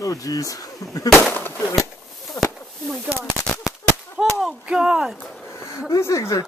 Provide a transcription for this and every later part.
Oh jeez. Oh my god. Oh god. These things are.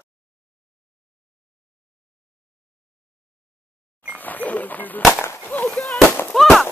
Oh god. Ah!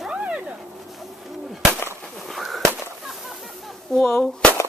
Run! Whoa.